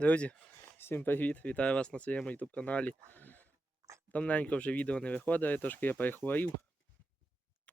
Друзі, всім привіт! Вітаю вас на своєму YouTube каналі. Давненько вже відео не виходить, трошки я перехворів.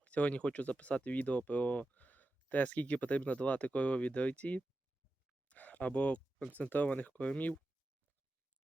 Сьогодні хочу записати відео про те, скільки потрібно давати корові дойці або концентрованих кормів.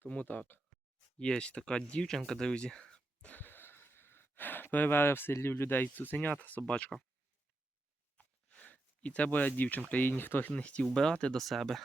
Тому так. Є така дівчинка, друзі. Перевели в селі людей цуценят, собачка. І це була дівчинка, її ніхто не хотів брати до себе.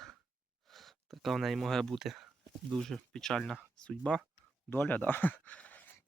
Така в неї може бути дуже печальна судьба, доля, да.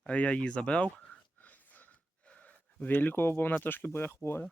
А я її забрав. Вилікував, бо вона трошки була хвора.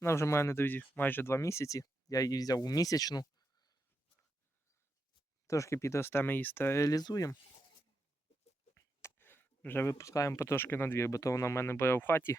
Вона вже мене, друзі, майже два місяці. Я її взяв у місячну. Трошки підросте, ми її стерилізуємо. Вже випускаємо потрошки на двір, бо то вона в мене була в хаті.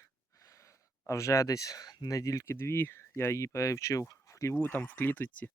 А вже десь недільки дві я її перевчив в хліву, там в кліточці.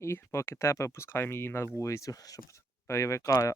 І поки тепло, пускаємо її на вулицю, щоб перевикає.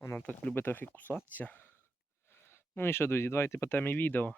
Вона так любить трохи кусатися. Ну і що, друзі, давайте по темі відео.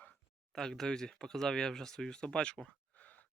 Так, друзі, показав я вже свою собачку.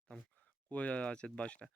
Там курять, бачите.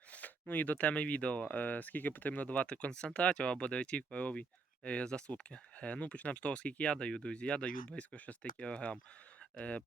Ну і до теми відео. Е, скільки потрібно давати концентратів або деревців корові е, за сутки. Е, ну, почнемо з того, скільки я даю, друзі. Я даю близько 6 кг. Е,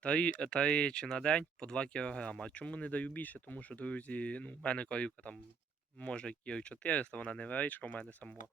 три, три чи на день по 2 кг. Чому не даю більше? Тому що, друзі, ну, в мене корівка там може кіло 400, вона не невеличка у мене самого.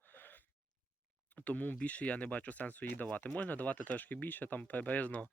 Тому більше я не бачу сенсу їй давати. Можна давати трошки більше, там приблизно,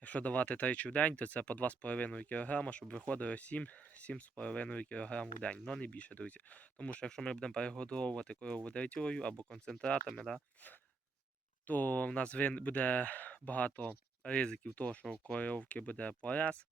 якщо давати тричі в день, то це по 2,5 кг, щоб виходило 7-7,5 кг в день. Ну не більше, друзі. Тому що якщо ми будемо перегодовувати корову дертьою або концентратами, да, то в нас буде багато ризиків того, що у коровки буде порез,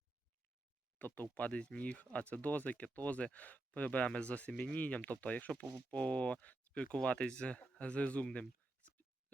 тобто впаде з ніг ацидози, кетози, проблеми з засемінінням. Тобто, якщо поспілкуватись з, з розумним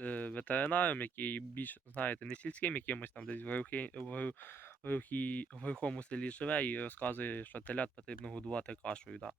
е, ветеринаром, який більш, знаєте, не сільським якимось там десь в, глухі, в, глу- в, глухому селі живе і розказує, що телят потрібно годувати кашею. Да.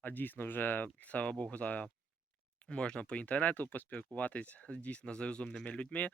А дійсно вже, слава Богу, зараз можна по інтернету поспілкуватись дійсно з розумними людьми,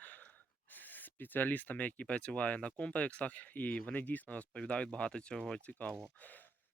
спеціалістами, які працюють на комплексах, і вони дійсно розповідають багато цього цікавого.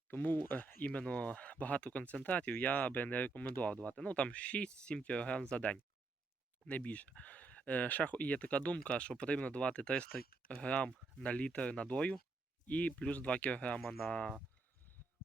Тому е, іменно багато концентратів я би не рекомендував давати. Ну там 6-7 кг за день, не більше. Е, ще є така думка, що потрібно давати 300 г на літр надою і плюс 2 кг на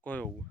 корову.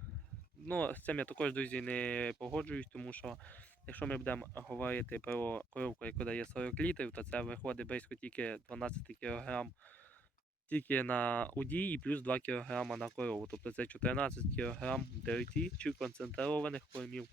Ну, з цим я також, друзі, не погоджуюсь, тому що якщо ми будемо говорити про коровку, яка дає 40 літрів, то це виходить близько тільки 12 кг тільки на удій і плюс 2 кг на корову. Тобто це 14 кг дерті чи концентрованих кормів.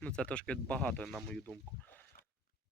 Ну це трошки багато, на мою думку.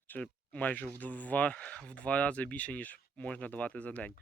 Чи майже в два, в два рази більше, ніж можна давати за день.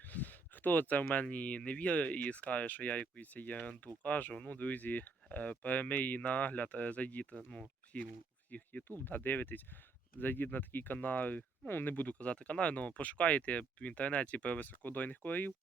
Хто це в мені не вірить і скаже, що я якусь ерунду кажу, ну, друзі, е, перемий нагляд, е, зайдіть, ну, всі, всіх YouTube, да, дивитесь, зайдіть на такий канал, ну, не буду казати канал, але пошукайте в інтернеті про високодойних корів,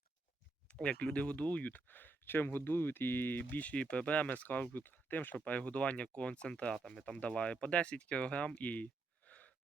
як люди годують, чим годують, і більші проблеми скажуть тим, що перегодування концентратами. Там даває по 10 кг і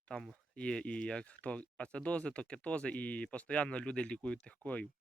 там є і як то ацидози, то кетози, і постійно люди лікують тих корів.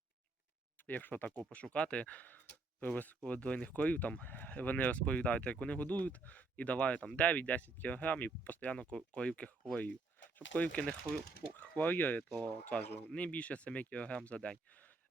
Якщо тако пошукати про високодойних корів, там вони розповідають, як вони годують, і давали там 9-10 кг постійно корівки хворіють. Щоб корівки не хво- хворіли, то кажу, не більше 7 кг за день.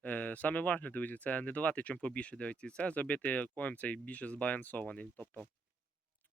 Е, саме важне, друзі, це не давати чим побільше дивитися, це зробити корм цей більше збалансований. Тобто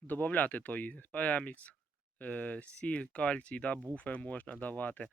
додати той премікс, е, сіль, кальцій, да, буфер можна давати,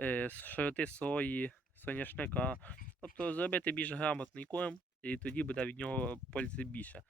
е, шроти сої, соняшника. Тобто зробити більш грамотний корм, і тоді буде від нього пользи більше,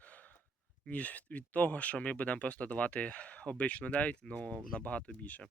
ніж від того, що ми будемо просто давати обичну дев'ять, але набагато більше.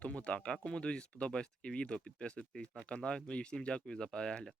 Тому так, а кому друзі сподобалось таке відео, підписуйтесь на канал. Ну і всім дякую за перегляд.